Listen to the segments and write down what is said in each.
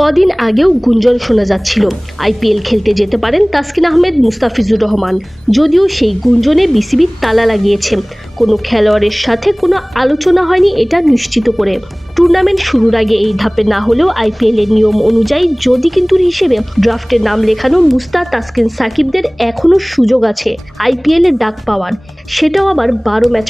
কদিন আগেও গুঞ্জন শোনা যাচ্ছিল। আইপিএল খেলতে যেতে পারেন তাসকিন আহমেদ, মুস্তাফিজুর রহমান। যদিও সেই গুঞ্জনে বিসিবি তালা লাগিয়েছে। কোনো খেলোয়াড়ের সাথে কোনো আলোচনা হয়নি এটা নিশ্চিত করে। টুর্নামেন্ট শুরুর আগে এই ধাপে না হলেও আইপিএল এর নিয়ম অনুযায়ী যদি কিন্তু হিসেবে ড্রাফটে নাম লেখানো মুস্তা তাসকিন, সাকিবদের এখনও সুযোগ আছে আইপিএল এর ডাক পাওয়ার। সেটাও আবার বারো ম্যাচ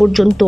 পর্যন্ত।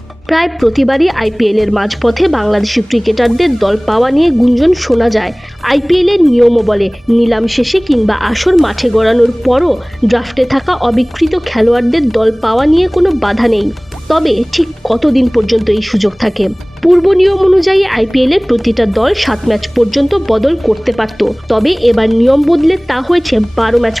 প্রায় প্রতিবারই আইপিএল এর মাঝপথে বাংলাদেশি ক্রিকেটারদের দল পাওয়া নিয়ে গুঞ্জন শোনা যায়। আইপিএল এর নিয়মও বলে, নিলাম শেষে কিংবা আসর মাঠে গড়ানোর পরও ড্রাফটে থাকা অবিকৃত খেলোয়াড়দের দল পাওয়া নিয়ে কোনো বাধা নেই। তবে ঠিক কতদিন পর্যন্ত এই সুযোগ থাকে? পূর্ব নিয়ম অনুযায়ী আইপিএল প্রতিটা দল সাত ম্যাচ পর্যন্ত বদল করতে পারত। তবে এবার নিয়ম বদলে তা হয়েছে বারো ম্যাচ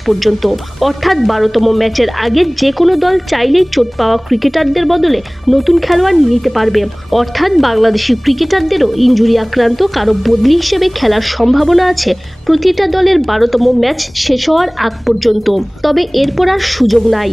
পর্যন্ত। অর্থাৎ বারোতম ম্যাচের আগে যে কোনো দল চাইলেই চোট পাওয়া ক্রিকেটারদের বদলে নতুন খেলোয়াড় নিতে পারবে। অর্থাৎ বাংলাদেশি ক্রিকেটারদেরও ইঞ্জুরি আক্রান্ত কারও বদলি হিসেবে খেলার সম্ভাবনা আছে। প্রতিটা দলের বারোতম ম্যাচ শেষ হওয়ার আগ পর্যন্ত। তবে এরপর আর সুযোগ নাই।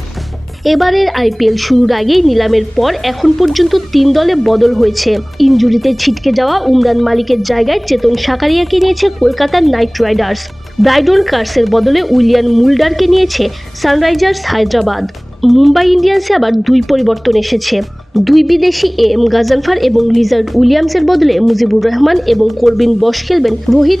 এবারের আইপিএল শুরুর আগেই নিলামের পর এখন পর্যন্ত তিন দলে বদল হয়েছে। ইঞ্জুরিতে ছিটকে যাওয়া উমরান মালিকের জায়গায় চেতন সাকারিয়াকে নিয়েছে কলকাতার নাইট রাইডার্স। ব্রাইডন কার্সের বদলে উইলিয়ান মুলডারকে নিয়েছে সানরাইজার্স হায়দ্রাবাদ। মুম্বাই ইন্ডিয়ান্সে আবার দুই পরিবর্তন এসেছে। দুই বিদেশি এ এম গাজানফার এবং লিজার্ড উইলিয়ামসের বদলে মুজিবুর রহমান এবং করবিন বস খেলবেন রোহিত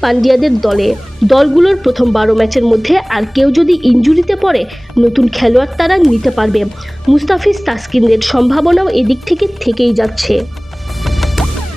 পান্ডিয়াদের দলে। দলগুলোর প্রথম বারো ম্যাচের মধ্যে আর কেউ যদি ইঞ্জুরিতে পড়ে, নতুন খেলোয়াড় তারা নিতে পারবে। মুস্তাফিজ তাসকিনদের সম্ভাবনাও এদিক থেকে থেকেই যাচ্ছে।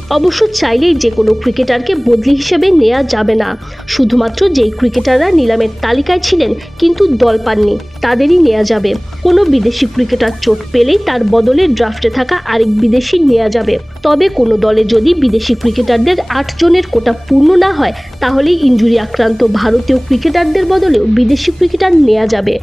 অবশ্য চাইলেই যে কোনো ক্রিকেটারকে বদলি হিসেবে নেওয়া যাবে না। শুধুমাত্র যেই ক্রিকেটাররা নিলামের তালিকায় ছিলেন, কিন্তু দল পাননি, তাদেরই নেওয়া যাবে। কোনো বিদেশি ক্রিকেটার চোট পেলেই তার বদলে ড্রাফটে থাকা আরেক বিদেশি নেওয়া যাবে। তবে কোনো দলে যদি বিদেশি ক্রিকেটারদের আট জনের কোটা পূর্ণ না হয়, তাহলেই ইঞ্জুরি আক্রান্ত ভারতীয় ক্রিকেটারদের বদলেও বিদেশি ক্রিকেটার নেওয়া যাবে।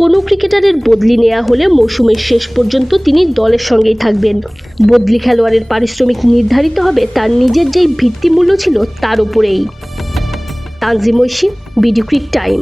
কোনো ক্রিকেটারের বদলি নেওয়া হলে মৌসুমের শেষ পর্যন্ত তিনি দলের সঙ্গেই থাকবেন। বদলি খেলোয়াড়ের পারিশ্রমিক নির্ধারিত হবে, তার নিজের যেই ভিত্তিমূল্য ছিল তার উপরেই। Tanzim Oishi, BD crick time.